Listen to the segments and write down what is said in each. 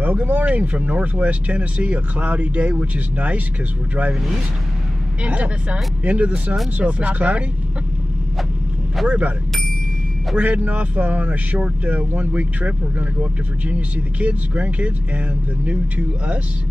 Well, good morning from Northwest Tennessee. A cloudy day, which is nice because we're driving east Into the sun. into the sun. So It's if it's cloudy, don't worry about it. We're heading off on a short uh, one-week trip. We're going to go up to Virginia, see the kids, grandkids, and the new to us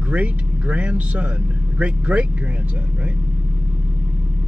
great grandson, great great grandson, right?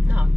No,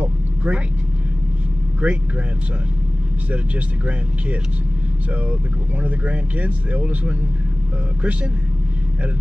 Oh, great great. great grandson instead of just the grandkids. So the, one of the grandkids, the oldest one, uh, Kristen, had a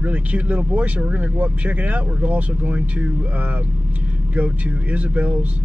really cute little boy. So we're going to go up and check it out. We're also going to uh, go to Isabel's,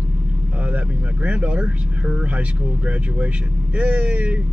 uh, that being my granddaughter, her high school graduation. Yay!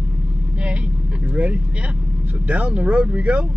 Yay. You ready? Yeah. So down the road we go,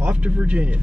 off to Virginia.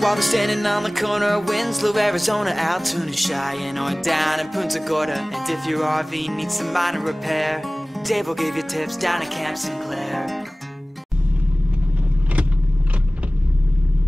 While we're standing on the corner of Winslow, Arizona, Altoona, Cheyenne, or down in Punta Gorda. And if your RV needs some minor repair, Dave will give you tips down at Camp Sinclair.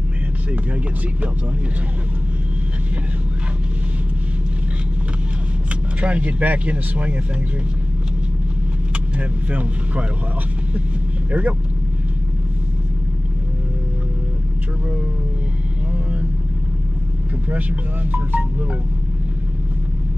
Man, see, we gotta get seatbelts on. It's trying to get back in the swing of things. We haven't filmed for quite a while. there we go. Uh, turbo on. Compressors on for some little.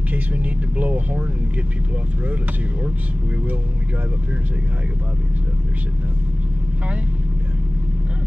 In case we need to blow a horn and get people off the road. Let's see if it works. We will when we drive up here and say hi to Bobby and stuff. They're sitting up. Are they? Yeah.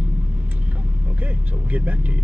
Oh, Okay, so we'll get back to you.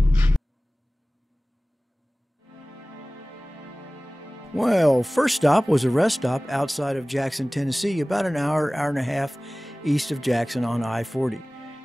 Well, first stop was a rest stop outside of Jackson, Tennessee, about an hour, hour and a half east of Jackson on I 40.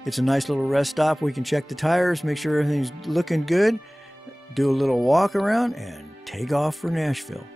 It's a nice little rest stop. We can check the tires, make sure everything's looking good, do a little walk around, and take off for Nashville.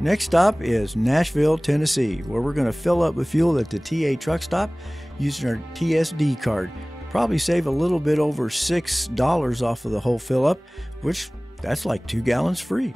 Next stop is Nashville, Tennessee, where we're going to fill up with fuel at the TA truck stop using our TSD card. Probably save a little bit over $6 off of the whole fill up, which that's like two gallons free.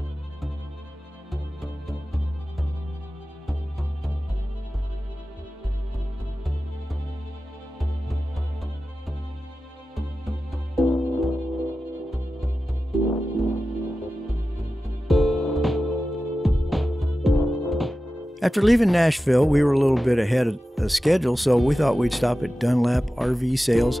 After leaving Nashville, we were a little bit ahead of schedule, so we thought we'd stop at Dunlap RV Sales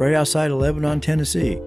right outside of Lebanon, Tennessee.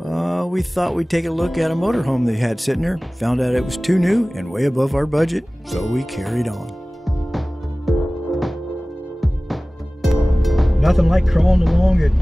Uh, we thought we'd take a look at a motorhome they had sitting there, found out it was too new and way above our budget, so we carried on. Nothing like crawling along at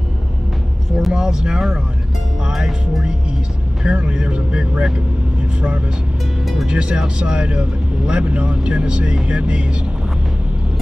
four miles an hour on I 40 East. Apparently, there's a big wreck in front of us. We're just outside of Lebanon, Tennessee, heading east.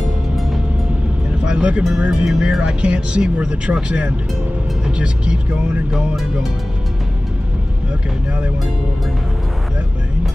And if I look at my rearview mirror, I can't see where the trucks end. It just keeps going and going and going. Okay, now they want to go over in that lane.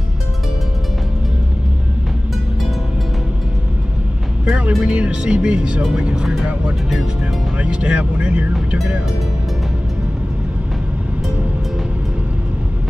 Apparently we needed a CB so we can figure out what to do from now on. I used to have one in here, we took it out.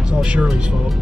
It's all Shirley's fault.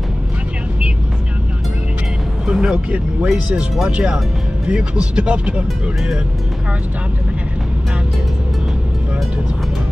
No kidding. Waze says, watch out. Vehicle stopped on road ahead. car stopped in the head. Five tenths of a mile. Five tenths of a mile.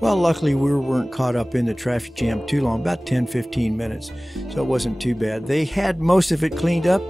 Well, luckily we weren't caught up in the traffic jam too long, about 10 15 minutes, so it wasn't too bad. They had most of it cleaned up,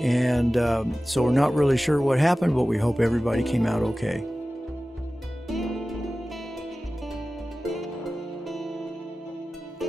and um, so we're not really sure what happened, but we hope everybody came out okay.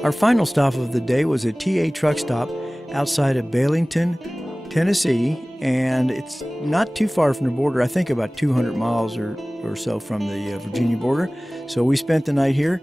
Our final stop of the day was a TA truck stop outside of Baileyton, Tennessee, and it's not too far from the border. I think about 200 miles or, or so from the uh, Virginia border. So we spent the night here.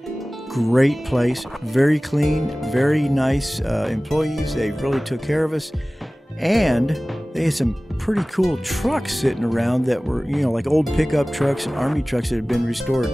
Great place, very clean, very nice uh, employees. They really took care of us, and they had some pretty cool trucks sitting around that were, you know, like old pickup trucks and army trucks that had been restored.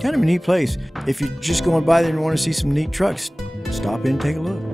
Kind of a neat place. If you're just going by there and want to see some neat trucks, stop in take a look.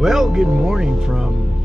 Well, good morning from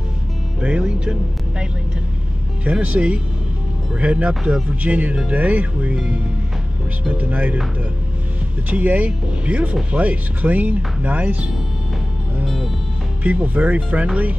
Baileyton. Tennessee. We're heading up to Virginia today. We we spent the night at the, the TA. Beautiful place, clean, nice. Uh, people very friendly.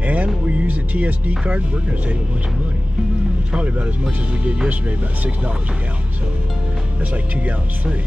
And we use a TSD card. We're going to save a bunch of money. Probably about as much as we did yesterday, about $6 a gallon. So that's like two gallons free.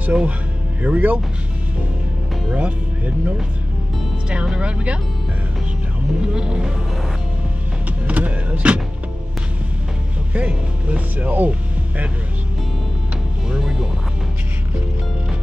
So here we go. We're heading north. It's down the road we go. As down the road. Alright, let's get Okay, let's, uh, oh, address. Where are we going?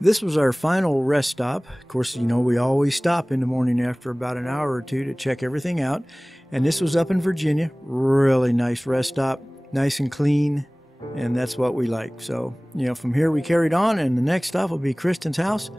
This was our final rest stop. Of course, you know, we always stop in the morning after about an hour or two to check everything out. And this was up in Virginia. Really nice rest stop, nice and clean. And that's what we like. So, you know, from here we carried on, and the next stop will be Kristen's house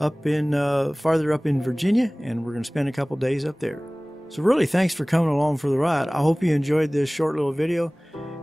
up in uh, farther up in Virginia. And we're going to spend a couple days up there. So, really, thanks for coming along for the ride. I hope you enjoyed this short little video,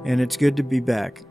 and it's good to be back.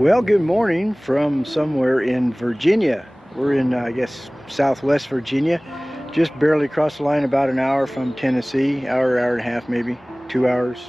Well, good morning from somewhere in Virginia. We're in, uh, I guess, southwest Virginia. Just barely across the line, about an hour from Tennessee. Hour, hour and a half, maybe. Two hours.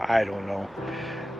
I don't know.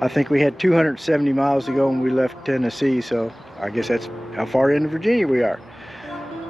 I think we had 270 miles to go when we left Tennessee, so I guess that's how far into Virginia we are.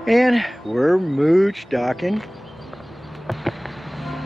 And we're mooch docking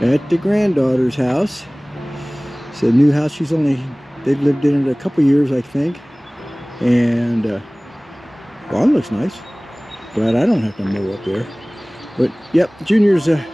at the granddaughter's house. It's a new house. She's only, they've lived in it a couple years, I think. And uh, lawn looks nice. Glad I don't have to mow up there. But yep, Junior's uh,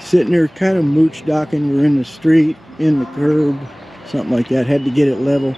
sitting there kind of mooch docking. We're in the street, in the curb, something like that. Had to get it level.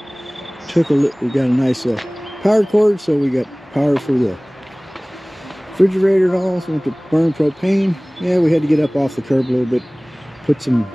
Took a look. We got a nice uh, power cord, so we got power for the refrigerator and all. So went to burn propane. Yeah, we had to get up off the curb a little bit, put some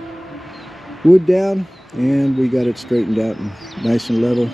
wood down, and we got it straightened out and nice and level.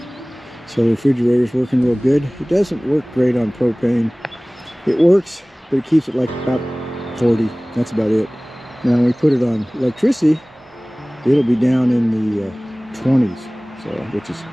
So the refrigerator's working real good. It doesn't work great on propane. It works, but it keeps it like about 40. That's about it. Now when we put it on electricity, it'll be down in the uh, 20s. So, which is,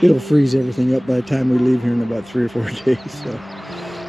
it'll freeze everything up by the time we leave here in about three or four days. So,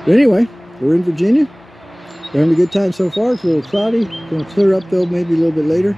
but anyway, we're in Virginia. We're having a good time so far. It's a little cloudy. Going to clear up though, maybe a little bit later.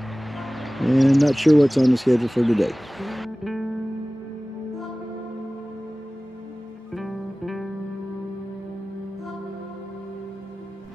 And not sure what's on the schedule for today.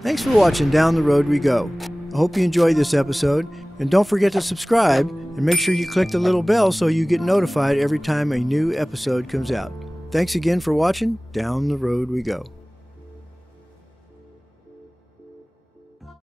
Thanks for watching Down the Road We Go. I hope you enjoyed this episode, and don't forget to subscribe and make sure you click the little bell so you get notified every time a new episode comes out. Thanks again for watching Down the Road We Go.